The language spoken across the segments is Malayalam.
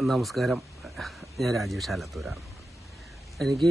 നമസ്കാരം. ഞാൻ രാജേഷ് ആലത്തൂരാണ്. എനിക്ക്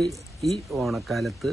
ഈ ഓണക്കാലത്ത്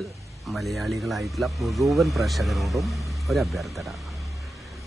മലയാളികളായിട്ടുള്ള മുഴുവൻ പ്രേക്ഷകരോടും ഒരു അഭ്യർത്ഥന.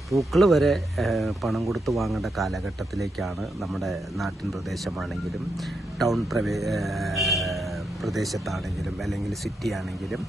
പൂക്കൾ വരെ പണം കൊടുത്ത് വാങ്ങേണ്ട കാലഘട്ടത്തിലേക്കാണ് നമ്മുടെ നാട്ടിൻ പ്രദേശമാണെങ്കിലും ടൗൺ പ്രവേ പ്രദേശത്താണെങ്കിലും അല്ലെങ്കിൽ സിറ്റി ആണെങ്കിലും.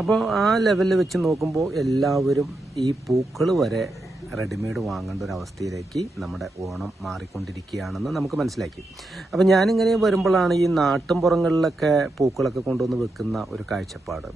അപ്പോൾ ആ ലെവലിൽ വെച്ച് നോക്കുമ്പോൾ എല്ലാവരും ഈ പൂക്കൾ വരെ റെഡിമെയ്ഡ് വാങ്ങേണ്ട ഒരു അവസ്ഥയിലേക്ക് നമ്മുടെ ഓണം മാറിക്കൊണ്ടിരിക്കുകയാണെന്ന് നമുക്ക് മനസ്സിലാക്കി. അപ്പം ഞാനിങ്ങനെ വരുമ്പോഴാണ് ഈ നാട്ടുംപുറങ്ങളിലൊക്കെ പൂക്കളൊക്കെ കൊണ്ടുവന്ന് വെക്കുന്ന ഒരു കാഴ്ചപ്പാട്.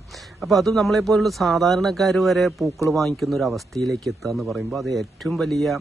അപ്പോൾ അത് നമ്മളെപ്പോലുള്ള സാധാരണക്കാർ വരെ പൂക്കൾ വാങ്ങിക്കുന്ന ഒരു അവസ്ഥയിലേക്ക് എത്തുക എന്ന് പറയുമ്പോൾ അത് ഏറ്റവും വലിയ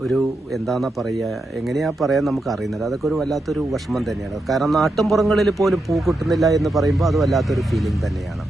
ഒരു എന്താണെന്നാ പറയുക എങ്ങനെയാണ് പറയാൻ നമുക്ക് അറിയുന്നത് അതൊക്കെ ഒരു വല്ലാത്തൊരു വിഷമം തന്നെയാണ്. കാരണം നാട്ടുംപുറങ്ങളിൽ പോലും പൂ കിട്ടുന്നില്ല എന്ന് പറയുമ്പോൾ അത് വല്ലാത്തൊരു ഫീലിംഗ് തന്നെയാണ്.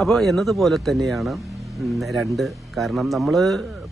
അപ്പോൾ എന്നതുപോലെ തന്നെയാണ് രണ്ട്. കാരണം നമ്മൾ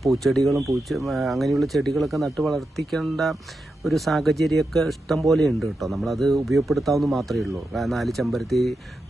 പൂച്ചെടികളും പൂച്ച അങ്ങനെയുള്ള ചെടികളൊക്കെ നട്ട് വളർത്തിക്കേണ്ട ഒരു സാഹചര്യമൊക്കെ ഇഷ്ടം പോലെ ഉണ്ട് കേട്ടോ. നമ്മളത് ഉപയോഗപ്പെടുത്താവുന്ന മാത്രമേ ഉള്ളൂ. നാല് ചെമ്പരത്തി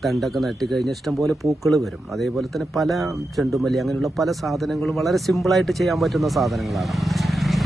തണ്ടൊക്കെ നട്ടിക്കഴിഞ്ഞാൽ ഇഷ്ടം പോലെ പൂക്കൾ വരും. അതേപോലെ തന്നെ പല ചെണ്ടുമല്ലി അങ്ങനെയുള്ള പല സാധനങ്ങളും വളരെ സിമ്പിളായിട്ട് ചെയ്യാൻ പറ്റുന്ന സാധനങ്ങളാണ്.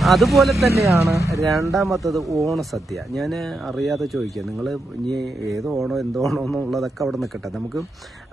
അതുപോലെ തന്നെയാണ് രണ്ടാമത്തത് ഓണസദ്യ. ഞാൻ അറിയാതെ ചോദിക്കുക നിങ്ങൾ ഇനി ഏത് ഓണോ എന്തോ ഓണോ എന്നുള്ളതൊക്കെ അവിടെ നിൽക്കട്ടെ. നമുക്ക്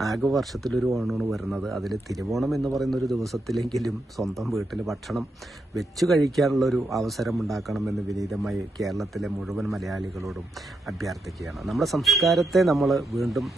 ആകെ വർഷത്തിലൊരു ഓണമാണ് വരുന്നത്. അതിൽ തിരുവോണം എന്ന് പറയുന്ന ഒരു ദിവസത്തിലെങ്കിലും സ്വന്തം വീട്ടിൽ ഭക്ഷണം വെച്ചു കഴിക്കാനുള്ളൊരു അവസരം ഉണ്ടാക്കണമെന്ന് വിനീതമായി കേരളത്തിലെ മുഴുവൻ മലയാളികളോടും അഭ്യർത്ഥിക്കുകയാണ്. നമ്മുടെ സംസ്കാരത്തെ നമ്മൾ വീണ്ടും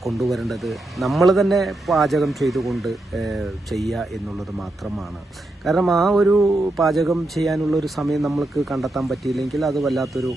കൊണ്ടുവരേണ്ടത് നമ്മൾ തന്നെ പാചകം ചെയ്തുകൊണ്ട് ചെയ്യുക എന്നുള്ളത് മാത്രമാണ്. കാരണം ആ ഒരു പാചകം ചെയ്യാനുള്ള ഒരു സമയം നമ്മൾക്ക് കണ്ടെത്താൻ പറ്റിയില്ലെങ്കിൽ അത് വല്ലാത്തൊരു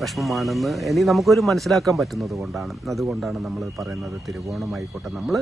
വിഷമമാണെന്ന് ഇനി നമുക്കൊരു മനസ്സിലാക്കാൻ പറ്റുന്നത് കൊണ്ടാണ്. അതുകൊണ്ടാണ് നമ്മൾ പറയുന്നത് തിരുവോണമായിക്കോട്ടെ നമ്മൾ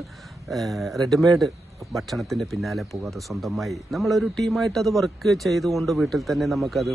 റെഡിമെയ്ഡ് ഭക്ഷണത്തിന്റെ പിന്നാലെ പോകാതെ സ്വന്തമായി. നമ്മളൊരു ടീമായിട്ട് അത് വർക്ക് ചെയ്തുകൊണ്ട് വീട്ടിൽ തന്നെ നമുക്കത്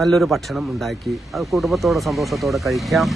നല്ലൊരു ഭക്ഷണം ഉണ്ടാക്കി അത് കുടുംബത്തോടെ സന്തോഷത്തോടെ കഴിക്കാം.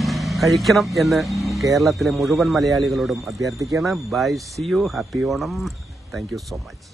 കഴിക്കണം എന്ന് കേരളത്തിലെ മുഴുവൻ മലയാളികളോടും അഭ്യർത്ഥിക്കുകയാണ്. Bye see you happy Onam thank so much